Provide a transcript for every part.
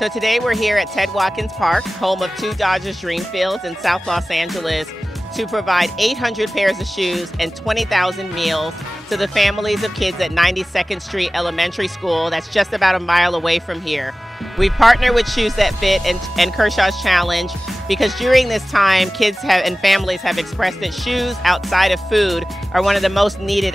So today we're here at Ted Watkins Park, home of two Dodgers dream fields in South Los Angeles, to provide 800 pairs of shoes and 20,000 meals to the families of kids at 92nd Street Elementary School. That's just about a mile away from here. We partner with Shoes That Fit and, and Kershaw's Challenge because during this time, kids have, and families have expressed that shoes outside of food are one of the most needed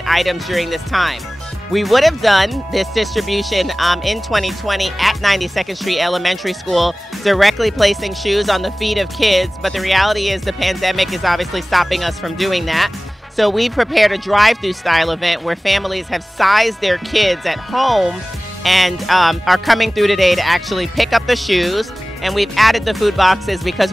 items during this time. We would have done this distribution um, in 2020 at 92nd Street Elementary School, directly placing shoes on the feet of kids, but the reality is the pandemic is obviously stopping us from doing that. So we prepared a drive-through style event where families have sized their kids at home and um, are coming through today to actually pick up the shoes. And we've added the food boxes because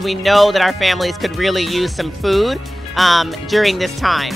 we know that our families could really use some food um, during this time.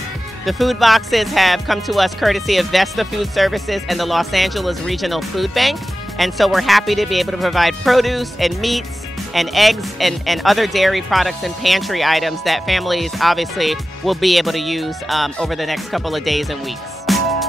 The food boxes have come to us courtesy of Vesta Food Services and the Los Angeles Regional Food Bank. And so we're happy to be able to provide produce and meats and eggs and, and other dairy products and pantry items that families obviously will be able to use um, over the next couple of days and weeks.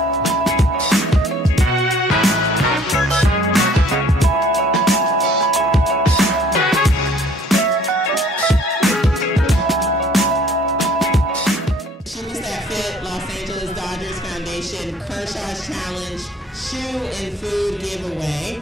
Kershaw's Challenge Shoe and Food Giveaway.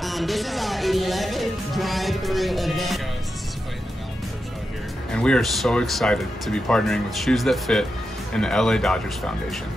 Um, this is our 11th drive-through event. Guys, this is Clayton and Ellen Kershaw here. and we are so excited to be partnering with Shoes That Fit and the LA Dodgers Foundation.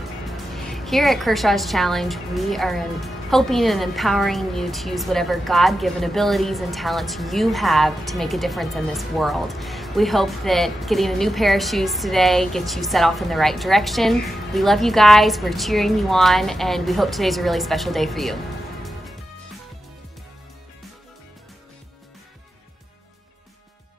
Here at Kershaw's Challenge, we are in hoping and empowering you to use whatever God given abilities and talents you have to make a difference in this world. We hope that getting a new pair of shoes today gets you set off in the right direction. We love you guys, we're cheering you on, and we hope today's a really special day for you.